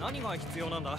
何が必要なんだ？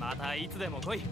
またいつでも来い。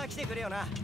た来てくれよな。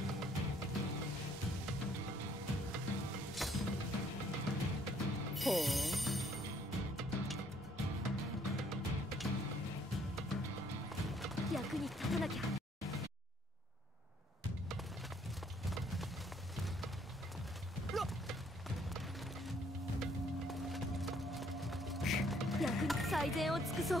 最善を尽くそう。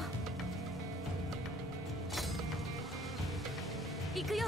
行くよ。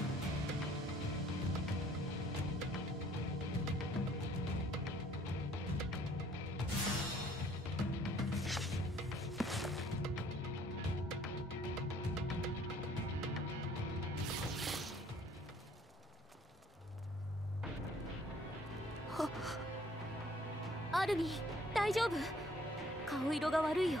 悪いよ。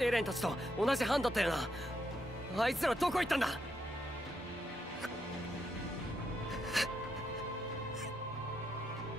エレンたちと同じ班だったよな。あいつらどこ行ったんだ？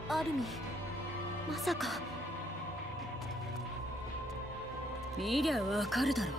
アルミまさか。見りゃわかるだろ。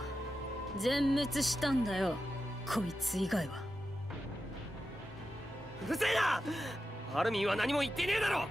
全滅したんだよこいつ以外は。うるせえな！アルミンは何も言ってねえだろ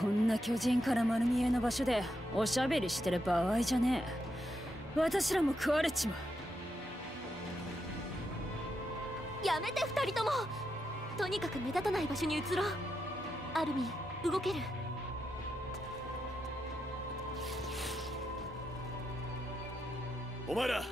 こんな巨人から丸見えの場所でおしゃべりしてる場合じゃねえ。私らも食われちまう。やめて二人とも。とにかく目立たない場所に移ろう。アルミン動ける。お前ら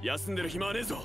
休んでる暇はねえぞ。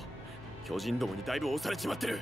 巨人どもにだいぶ押されちまってる。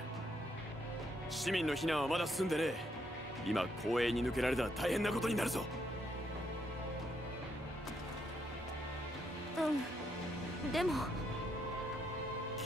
市民の避難はまだ進んでねえ今公営に抜けられたら大変なことになるぞ。うん。でも。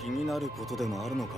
気になることでもあるのか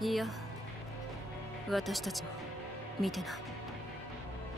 い？いや私たちも見てない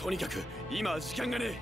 とにかく今は時間がねえ。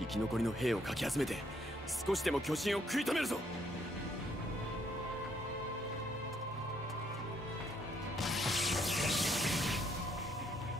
生き残りの兵をかき集めて少しでも巨人を食い止めるぞ。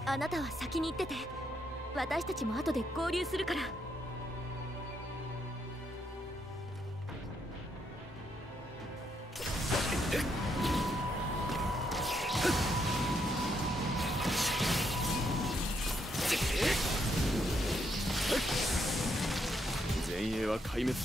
あなたは先に行ってて。私たちも後で合流するから。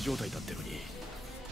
状態だってのに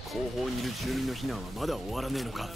後方にいる住民の避難はまだ終わらねえのか。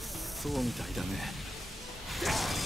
そうみたいだね。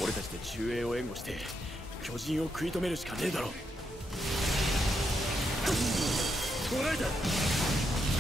俺たちで中衛を援護して巨人を食い止めるしかねえだろ。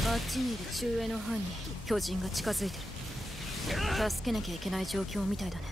あっちにいる中衛の班に巨人が近づいてる。助けなきゃいけない状況みたいだね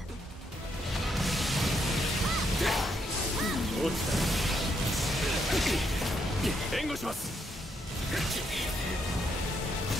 援護します。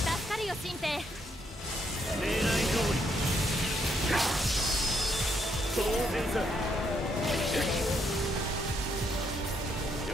助かるよ新兵。よ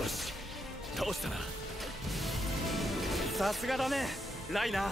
し倒したな。さすがだねライナー。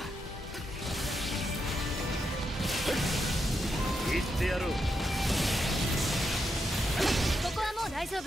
ここはもう大丈夫。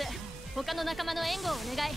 他の仲間の援護をお願い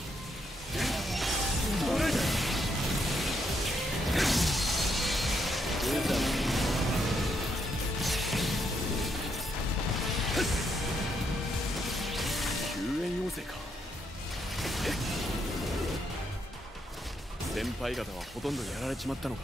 先輩方はほとんどやられちまったのか。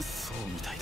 そうみたいだ。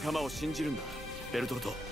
仲間を信じるんだ。ベルトルト。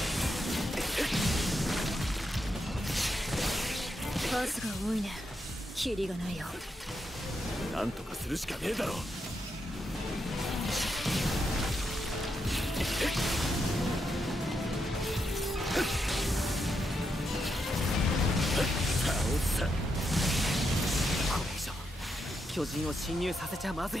巨人を侵入させちゃまずい。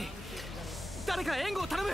誰か援護を頼む。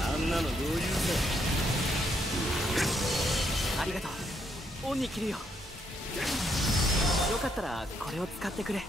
あんなの余裕ありがとう。恩に着るよ。よかったらこれを使ってくれ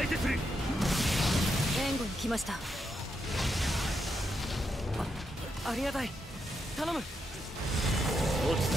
相手する。援護に来ました。ありがたい。頼む。落ちた。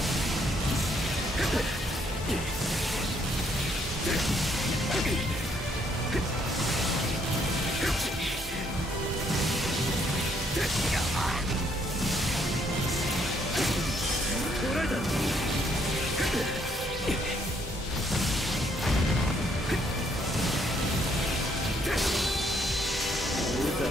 兄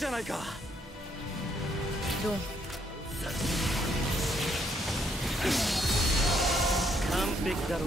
じゃないか。ドン完璧だろ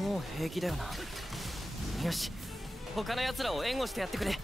もう平気だよな。よし他の奴らを援護してやってくれ。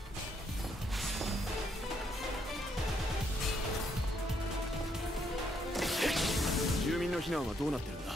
住民の避難はどうなってるんだ？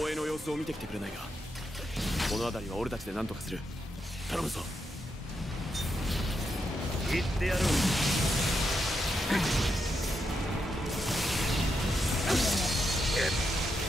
公営の様子を見てきてくれないか？この辺りは俺たちで何とかする頼むぞ。行ってやろう。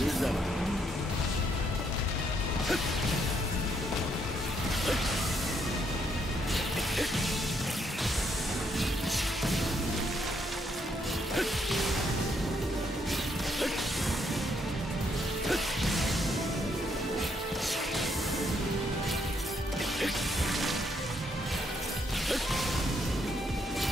無 様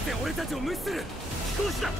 なぜ俺たちを無視する。飛行士だ。考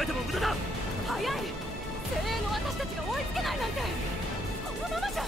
えても無駄だ。早い。精鋭の私たちが追いつけないなんて。このままじゃ。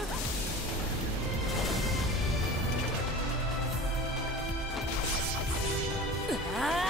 見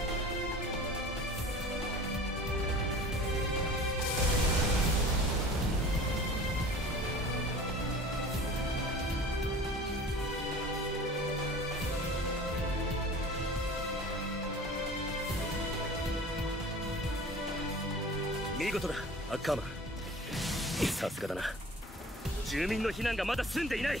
民の避難がまだ済んでいない。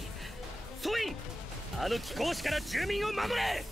ソインあの貴公子から住民を守れ。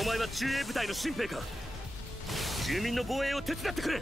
お前は中衛部隊の新兵か。住民の防衛を手伝ってくれ。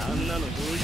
あんなの余裕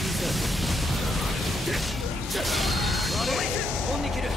オンに切る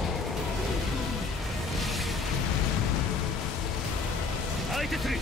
相手する。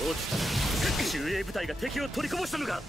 落ちた。中衛部隊が敵を取りこぼしたのか。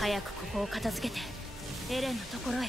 早くここを片付けてエレンのところへ。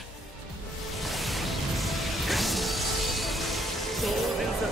当然さ。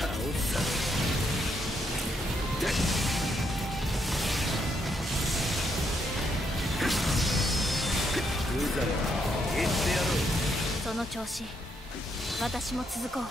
倒すその調子私も続こう。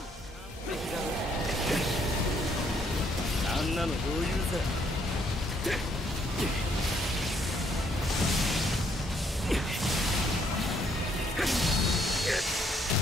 あんなの余裕さ。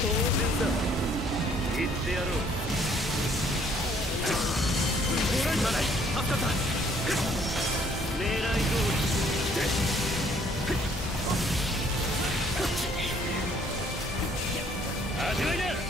当然だ。言ってやろう。始まり味わい。だ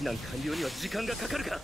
避難完了には時間がかかるか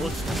落ちた。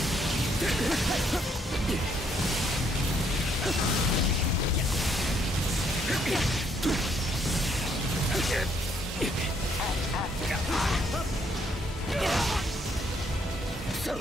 くそ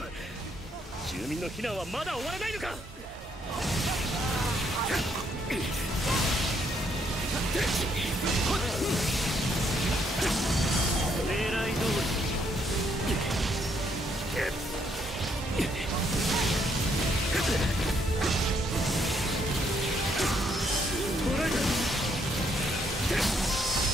住民の避難はまだ終わらないのか？狙い通り。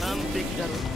完璧だろ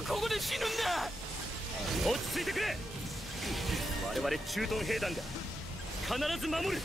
はここで死ぬんだ。落ち着いてくれ。我々駐屯兵団が必ず守る。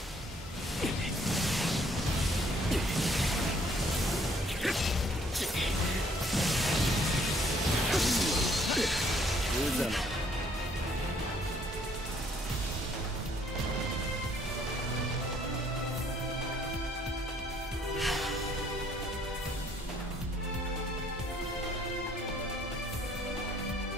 無 様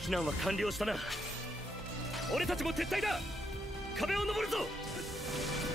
の避難は完了したな。俺たちも撤退だ。壁を登るぞ。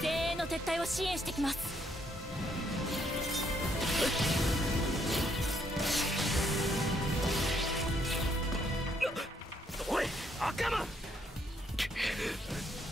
精鋭の撤退を支援してきます。おい赤マン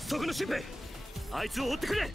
そこの新兵。あいつを追ってくれ。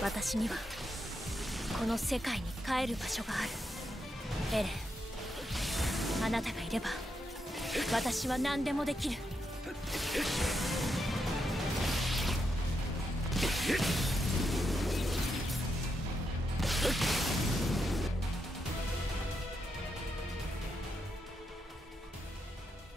私にはこの世界に帰る場所があるエレンあなたがいれば私は何でもできる。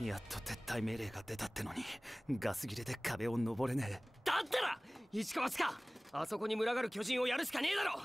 やっと撤退命令が出たってのにガス切れで壁を登れねだったら市川かあそこに群がる巨人をやるしかねえだろ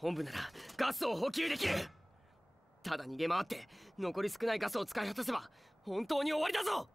本部ならガスを補給できる。ただ逃げ回って残り少ないガスを使い果たせば本当に終わりだぞ。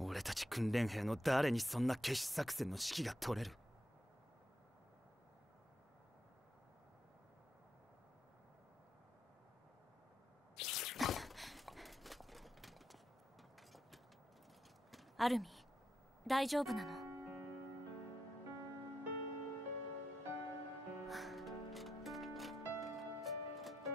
え俺たち訓練兵の誰にそんな決死作戦の指揮が取れる。アルミ大丈夫なの？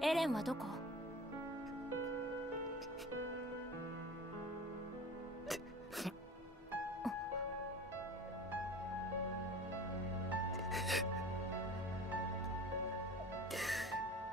エレンはどこ？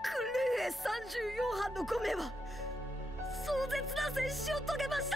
訓練兵34班の5名は壮絶な戦死を遂げました。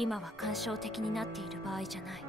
今は感傷的になっている場合じゃない。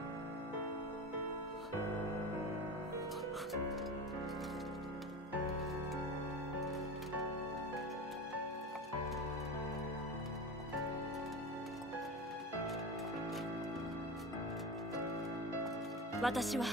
私は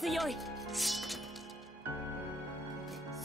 強い。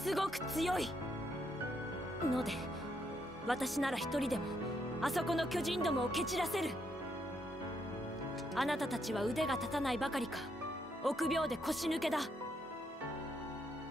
すごく強い。ので私なら一人でもあそこの巨人どもを蹴散らせる。あなたたちは腕が立たないばかりか。臆病で腰抜けだ。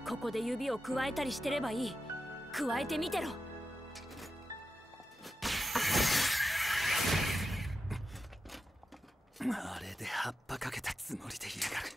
ここで指を加えたりしてればいい。加えてみてろ。あれで葉っぱかけたつもりでいやがる。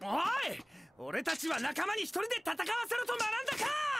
おい！俺たちは仲間に一人で戦わせろと学んだか！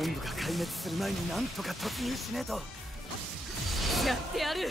本部が壊滅する前になんとか突入しねえと。やってやる。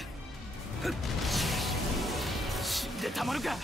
死んでたまるか。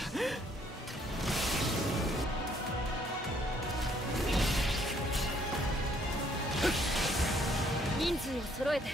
人数を揃えて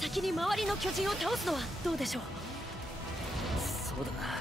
先に周りの巨人を倒すのはどうでしょう？そうだな。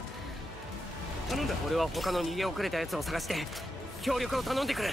頼んだ。俺は他の逃げ遅れた奴を探して協力を頼んでくる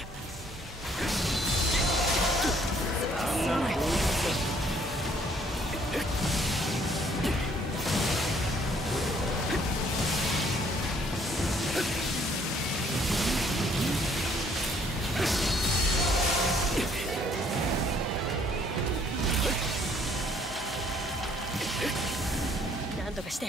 なんとかして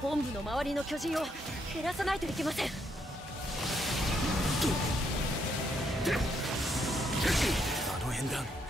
本部の周りの巨人を減らさないといけません。あの縁談。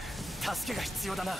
助けが必要だな。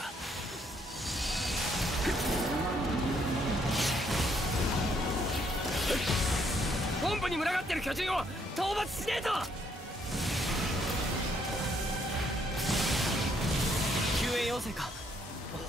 本部に群がってる巨人を討伐しねえと。救援要請か。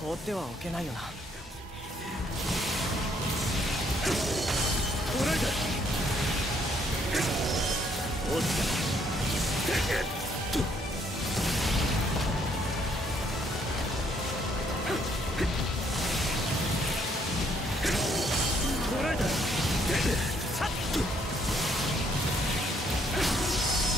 放ってはおけないよな。じゃあ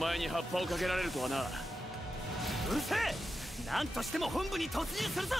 前に葉っぱをかけられるとはな。うるせえ。何としても本部に突入するぞ。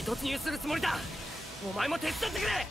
に突入するつもりだ。お前も手伝ってくれ。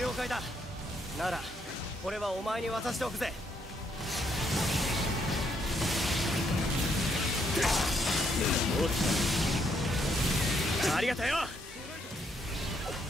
了解だ。ならこれはお前に渡しておくぜ。ありがとよ。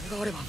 これがあれば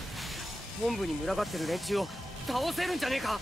本部に群がってる連中を倒せるんじゃねえか。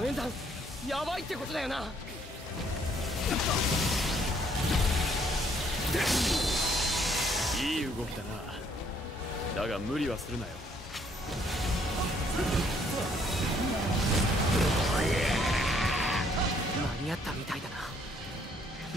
無縁弾やばいってことだよな。いい動きだな。だが無理はするなよ。間に合ったみたいだな。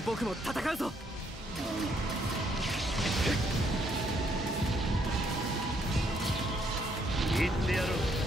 僕も戦うぞ。言ってやろう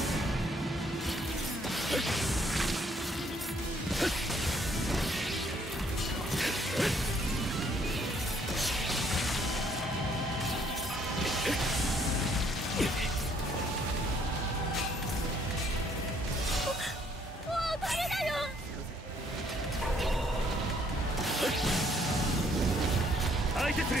手する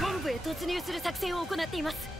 本部へ突入する作戦を行っています。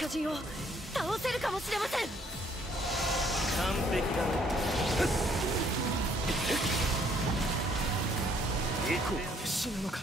巨人を倒せるかもしれません。完璧だここで死ぬのか。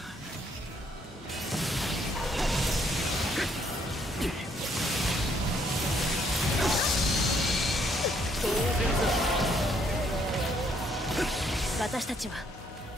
私たちは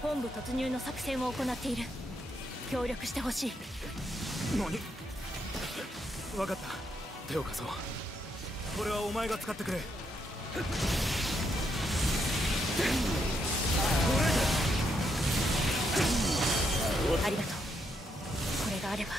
本部突入の作戦を行っている。協力してほしい。何？分かった。手を貸そう。これはお前が使ってくれ。ありがとうこれがあれば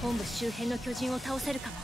本部周辺の巨人を倒せるかも。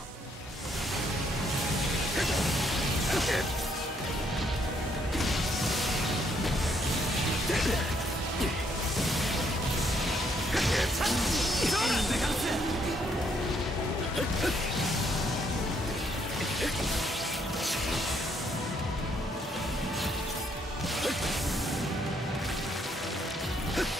Yeah.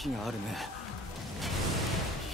気があるね。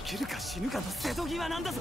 生きるか死ぬかの瀬戸際なんだぞ。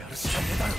やるしかねえだろ。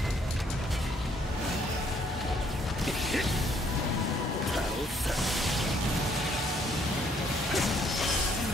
倒さ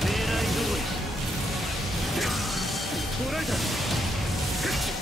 狙い通り捕らえた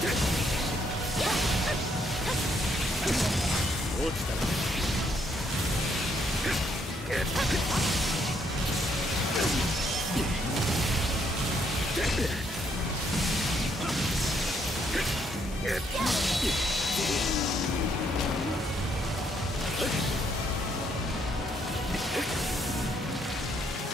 落ちた。な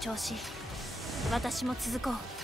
調子私も続こう。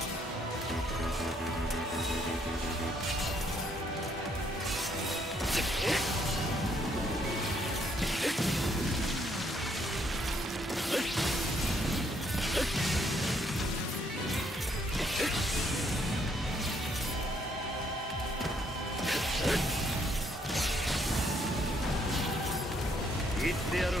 ってやろう。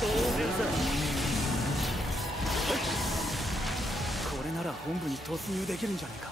当然さこれなら本部に突入できるんじゃねえか。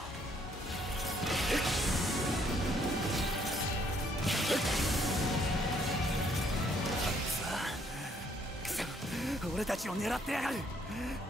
俺たちを狙ってやがる。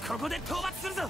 ここで討伐するぞ。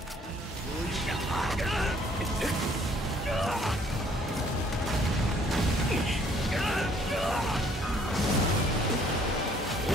ほ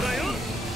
ら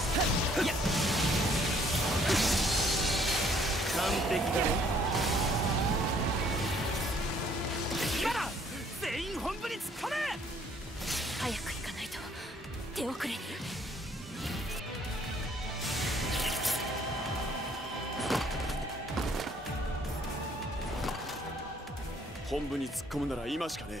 本部に突っ込むなら今しかね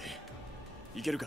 え。いけるか？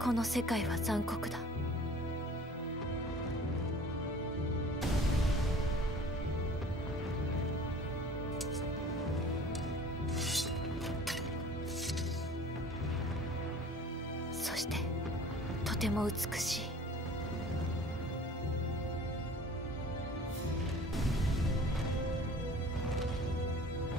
この世界は残酷だ。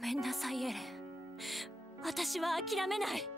めんなさいエレン。私は諦めない。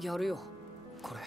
やるよ。これ。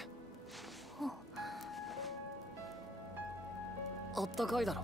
あったかいだろ。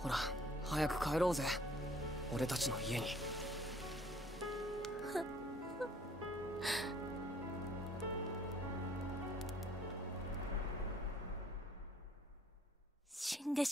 ほら早く帰ろうぜ。俺たちの家に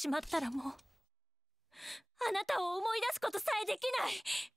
しまったらもうあなたを思い出すことさえできない。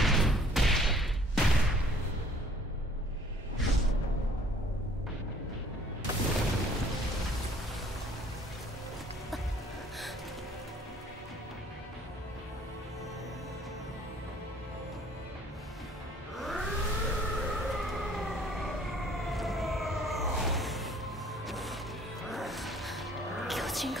人が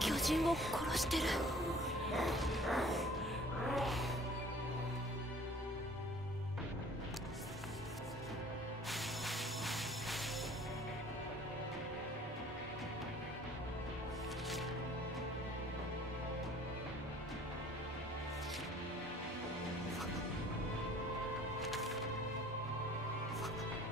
巨人を殺してる。